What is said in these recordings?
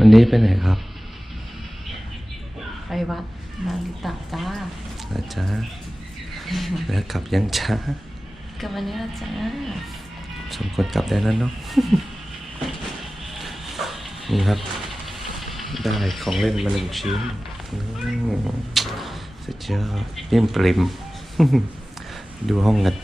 วันนี้ไปไหนครับ ไปวัดนาริตะจ้านะจ๊ะแล้วกลับยังช้ากลับวันนี้ละจ้าสมควรกลับได้แล้วเนาะ นี่ครับ ได้ของเล่นมาหนึ่งชิ้นอืมสุดยอดเปรี้ยมปริม ดูห้องกัน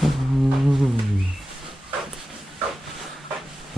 อืม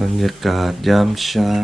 บรรยากาศยามเช้า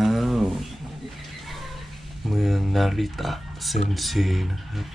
เมืองนาริตะเซนซีนะครับ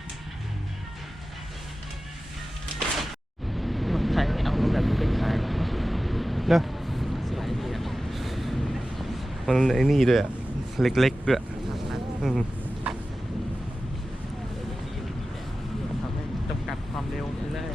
ไทยเอาแบบนี้ไปขายนะสวยดีอะมันไอ้นี่ด้วยอะเล็กๆด้วยอืม ทำให้จำกัดความเร็วไปเลย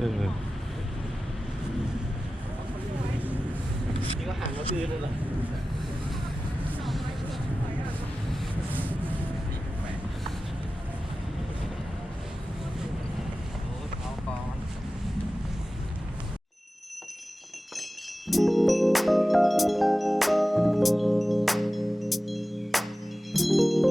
เออ นี่ก็ห่างก็คือนั่นแหละ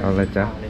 เอาอะไรจ๊ะไม่รู้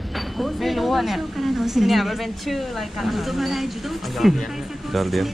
อะ เนี่ยมันเป็นชื่อรายการอาหารดอดเลี้ยง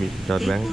มีดอดแบงค์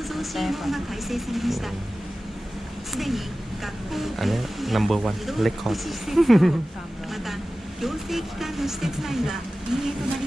อันนี้ number one record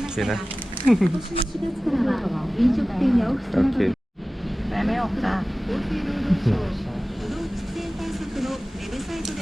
โอเคนะโอเคแปลไม่ออกจ้า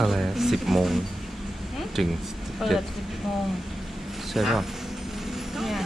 อะไรสิบโมงถึงเจ็ดโมงใช่ป่ะ เนี่ย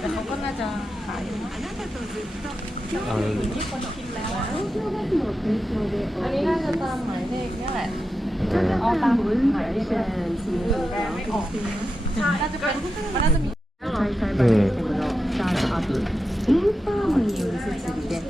แต่เขาก็น่าจะขายอยู่ あなたとずっと เอา ที่คนคิดแล้วอะอันนี้น่าจะตามหมายเลขเนี่ยแหละ เออ เอาตามหมายเลขเลยแปลไม่ออกใช่น่าจะเป็นมันน่าจะมี อืม インファームによる設備で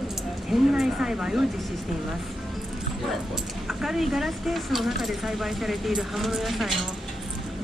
店内栽培を実施しています明るいガラスケースの中で栽培されている葉物野菜の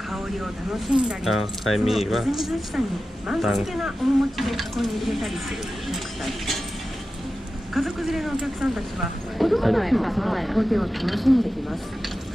香りを楽しんだり อ้าวใครมีอีกวะ そのみずみずしさに満足げな面持ちで箱に入れたりするお客さん家族連れのお客さんたちは子供たちとその工程を楽しんでいます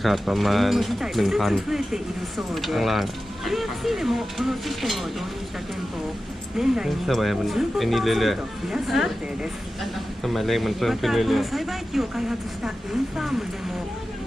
ขาดประมาณ メニュー自体 หนึ่ง 2 พัน つ増えているそうで ข้างล่าง KFC でもこのシステムを導入した店舗を年内に ทำไมมันไอ้นี่ 15%増 เรื่อย やす予定です ๆทำไมเลขมันเพิ่ม ま ขึ้ た น こ เรื่อ の ย 栽培機を開発したインファームでも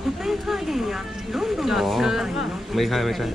コペンハーゲンやロンドンのอ๋อ スーパーに納 ไม่ 品 ใช่ไม่ さ ใช่ れたり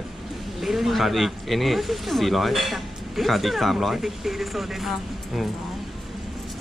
ベルリンで ขาดอี は กไอ้นี่ このシステムを導入したレขาดอีกストランも300出てきているそうですๆอืม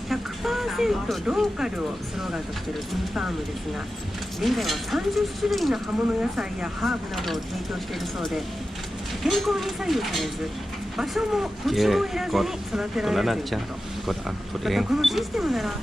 100%ローカルをスローガンとしているインファームですが現在は30種類の葉物野菜やハーブなどを提供しているそうで天候に左右されず場所も土地もいらずに育て ตรงนั้น ら น่ะ れるという จ้ะ ことกดอ่ะกด ま เองたこのシステムなら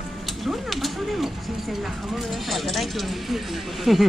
どんな場所でも新鮮な葉物野菜が提供できるということで注目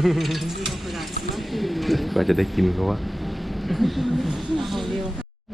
が集まっているようです กว่าจะได้กินเขาว่า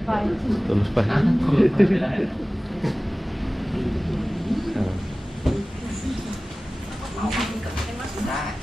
ไฟ ต้นรถไฟอ่า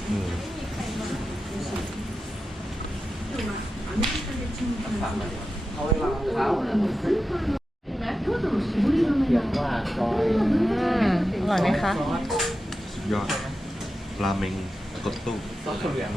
อืม เขาไปวางเท้าเขียนว่าซอย อืมอ ร่อยไหมคะ สุดยอดราเมงกดตู้ ซอสเหลือง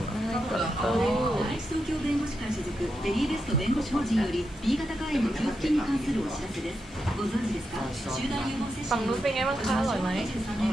アイス東京弁護士会所属ベリーベスト弁護士法人より B 型肝炎の給付金に関するお知らせですご存知ですか集団予防接種 ฝั่งนู้นเป็นไงบ้างคะอร่อยไหม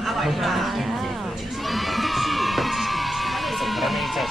อร่อยค่ะ注射券大学使用をお待ちしていました ราเมงเสร็จ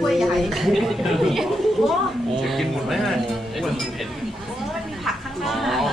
ถ้วยใหญ่ โอ้กินหมดไหมฮะไอ้หนุ่มเห็น ผักข้างหน้า อ๋อ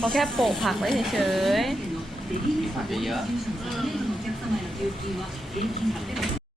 เออม้วนเขาแค่โปะผักไว้เฉยผักเยอะ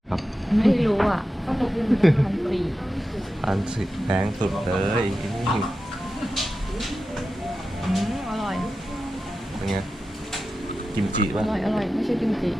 ครับ ๆ ไม่รู้อะพันสี่อันสิแพงสุดเลยอืมอร่อย เป็นไง กิมจิอป่ะ ร่อย อร่อย ไม่ใช่กิมจิ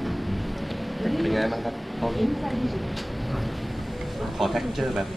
เป็นไงบ้างครับห้องนี้ขอแท็กเจอร์แบบ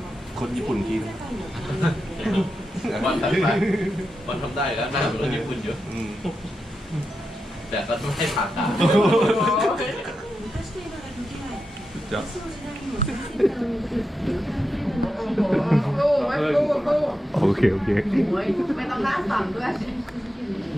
คนญี่ปุ่นทีนึงวันทำได้วันทำได้แล้วหน้ามันก็ญี่ปุ่นเยอะอืมแต่ก็ต้องให้ผ่าตาสุดยอดโอเค โอเคไม่ต้องหน้าสั่งด้วย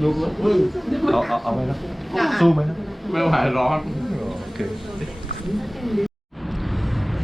ลูกเอาเอาเอาไหมนะสู้ไหมนะไม่ไหวร้อนโอเค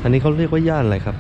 อันนี้เขาเรียกว่าย่านอะไรครับ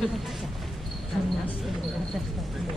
反応してる私たちも。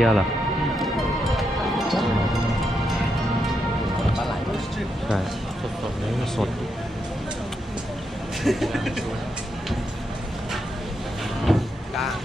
เมื่อกี้เหรอใช่สดสดนี้สดกล้าง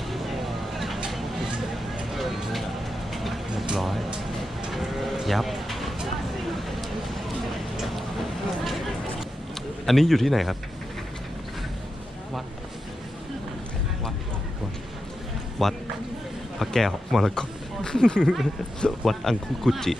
เรียบร้อย ยับ อันนี้อยู่ที่ไหนครับ วัด วัด วัดพระแก้วมรกต วัดอังคุกุจิ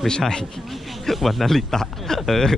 ไม่ใช่ วัดนาริตะ เออ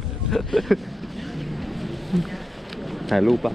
ถ่ายรูปปะ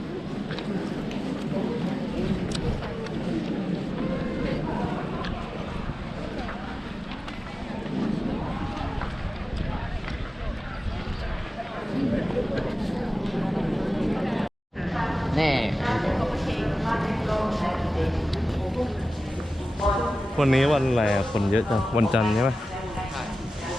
วันนี้วันอะไรอะคนเยอะจังวันจันทร์ใช่ไหม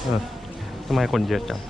เออทำไมคนเยอะจัง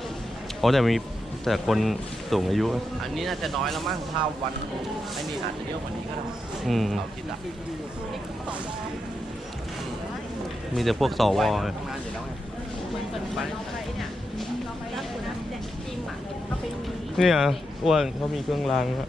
อ๋อแต่มีแต่คนสูงอายุอะอันนี้น่าจะน้อยแล้วมั้งถ้าวันไอ้นี่อาจจะเยอะกว่านี้ก็ได้อืม เราคิดอะมีแต่พวกสวไปอะทำงานอยู่แล้วไงไปเนี่ยอ้วนเขามีเครื่องรางอะ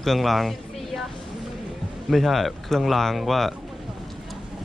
เครื่องราง ไม่ใช่ เครื่องรางว่า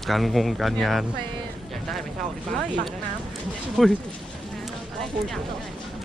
การงงการงานอยากได้ไปเช่าที่บ้านพี่ก็ได้อุ้ย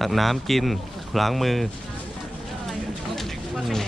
ตักน้ำกินล้างมืออืม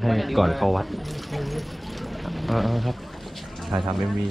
ให้ก่อนเข้าวัดเออๆครับถ่ายทำเอ็มวี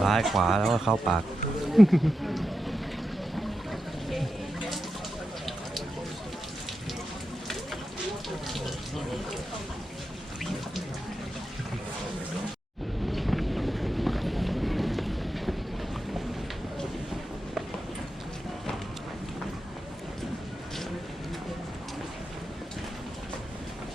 ซ้ายขวาแล้วก็เข้าปาก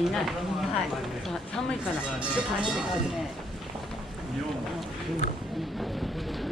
いない。はい。さ寒いから。ちょっと待ってくださいね。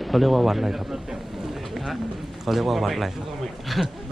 เขาเรียกว่าวัดอะไรครับ เขา เขาเรียกว่าวัดอะไรครับ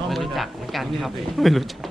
ไม่รู้จักเหมือนกันครับ ไม่รู้จัก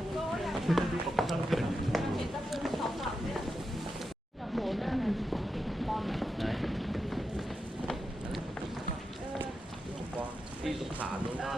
ที่สุขานู้นนะ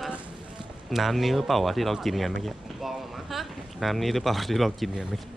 น้ำนี้หรือเปล่าวะที่เรากินกันเมื่อกี้ บองอะมั้ง น้ำนี้หรือเปล่าที่เรากินกันเมื่อกี้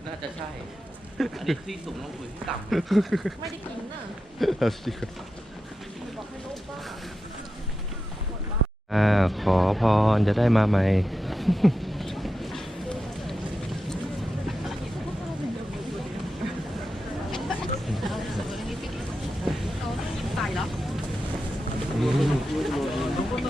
น่าจะใช่ อันนี้ที่สูงลงคุยที่ต่ำเอาสิครับอ่าขอพรจะได้มาใหม่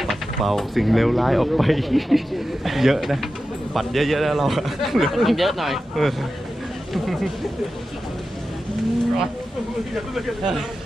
ปัดเป่าสิ่งเลวร้ายออกไป เยอะนะ ปัดเยอะๆนะเราอะเยอะหน่อย เออ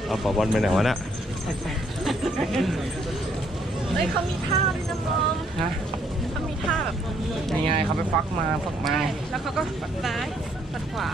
เอาปอบอลไปไหนวะน่ะเฮ้ยเขามีท่าด้วยนะมอมฮะเขามีท่าแบบนี่ไงเขาไปฟักมาฟักมาแล้วเขาก็ปัดซ้ายปัดขวา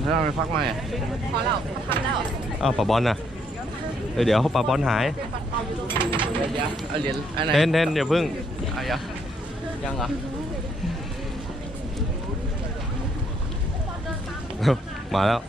แล้วเราไปฟักมาอะพอแล้วเขาทำแล้วอ้าวปอบอลน่ะเออเดี๋ยวปอบอลหายเดี๋ยวเอาเหรียญอันไหนเทนเทนเดี๋ยวพึ่งเอาอย่ายังเหรอ มาแล้ว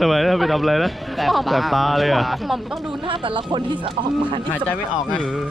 ทำไมนะไปทำอะไรนะแต่แสบตาเลยอะหม่อมต้องดูหน้าแต่ละคนที่จะออกมานี่หายใจไม่ออกเออะ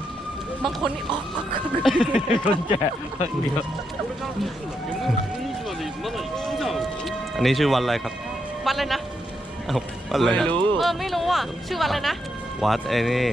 อบางคนนี่ออกคนแก่คนเดียวอันนี้ชื่อวันอะไรครับวัดเลยนะอ้าววัดอะไรไม่นะรู้ เออไม่รู้อะ ชื่อวัดเลยนะวัดไอ้นี่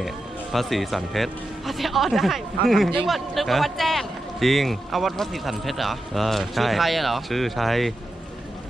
พระศรีสันเพชรพระเจ้าออได้เอาจริงนึกว่านึกว่าวัดแจ้ง จริง เอาวัดพระศรีสันเพชรเหรอ เออ ใช่ ชื่อไทยอะเหรอ ชื่อไทย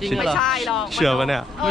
จริง ไม่ เหรอ ใช่หรอก เชื่อปะเนี่ย ออ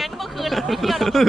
งั้นเมื่อคืนเราไปเที่ยวเราก็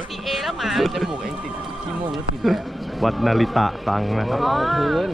RCA แล้วมา จมูกเองติดขี้มูกหรือติดอะไรอะ วัดนาริตะตังนะครับ เอาพื้น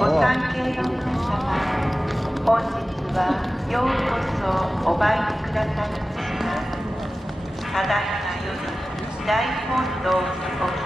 ご参詣の皆様本日はようこそお参りくださいましたただいまより大本堂におきま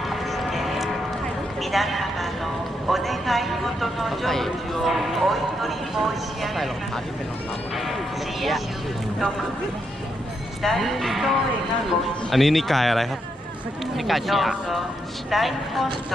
して 皆様のお願い事の成就をお祈り申し ใส่ 上 ร げ อง ま เท้าที่เป็นรองเท้า す新春特別大祈祷会がご一 อันนี้นิกายอะไรครับ นี่กา 緒 เชีย どうぞ大本堂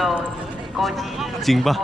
にご自由 จริงปะ お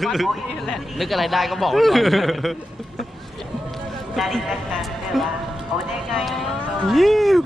集まりおゆっくり นึกอะไรได้ก็บอกไว้ก่อน 成田山ではお願い事を ยิ้ว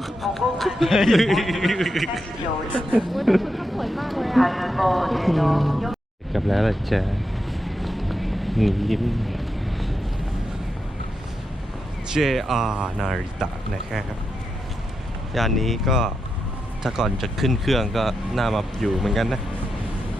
กลับแล้วล่ะจ้ะหนึ่ยิ้ม JR นาริตะนะครับยานนี้ก็ถ้าก่อนจะขึ้นเครื่องก็น่ามาอยู่เหมือนกันนะ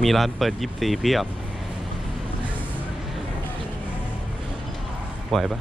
มีร้านเปิดยีิบสี่เพียบไหวปะ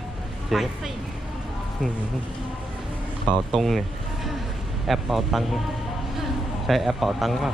เจ๊ เป่าตรงไงแอปเป่าตังค์ไงใช้แอปเป่าตังค์ป่ะ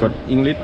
กด English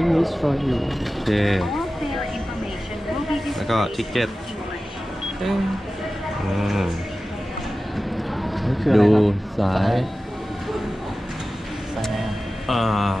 English for you โอเคแล้วก็ทิกเก็ตอืมดูสายใส่ อะไรอะอ่า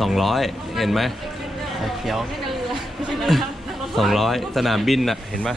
สองร้อยเห็นไหมใส่เขียวสองร้อยสนามบินน่ะเห็นไหม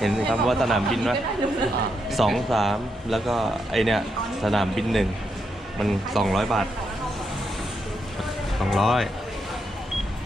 เห็นคำว่าสนามบินไหมสองสามแล้วก็ไอเนี่ยสนามบินหนึ่งมันสองร้อยบาทสองร้อย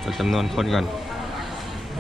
กดจำนวนคนก่อน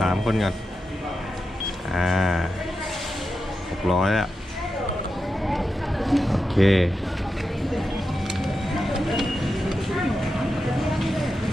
สามคนก่อนอ่าหกร้อยอะโอเค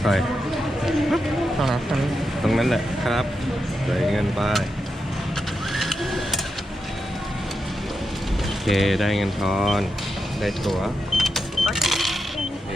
ไปเท่านั้นเท่านี้ตรงนั้นแหละครับใส่เงินไปโอเคได้เงินทอน ได้ตั๋วโอเค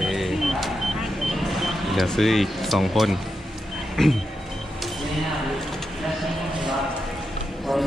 เดี๋ยวซื้ออีกสองคน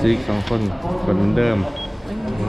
ซื้ออีกสองคนกดเหมือนเดิม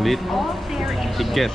ลิตทิเก็ต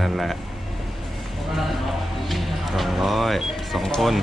นั่นแหละสองร้อยสองคน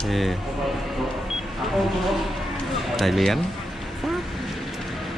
thì tài liến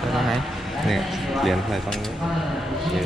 Đây là hay. Nè, liến này con nữa Ê.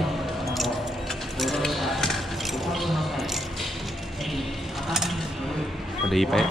Đi bé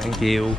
Thank chiều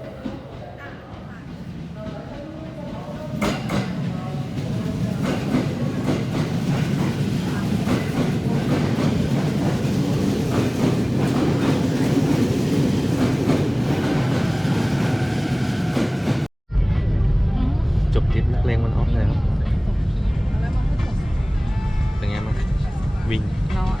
วิ่งเราอะ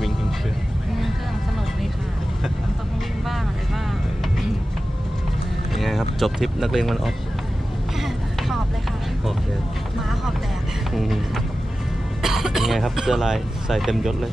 วิ่งถึงเครื่องเครื่องสนุกดีค่ะต้องวิ่งบ้างอะไรบ้างเป็นไงครับจบทริปนักเลงมันออฟหอบเลยค่ะโอเคหมาหอบแดกอืมเป็นไงครับเสื้อลายใส่เต็มยศเลย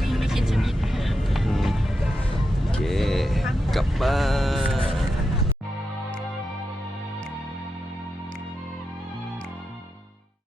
วิ่งไม่คิดชีวิตอืมโอเคกลับบ้าน